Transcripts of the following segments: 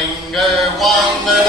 one little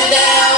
down.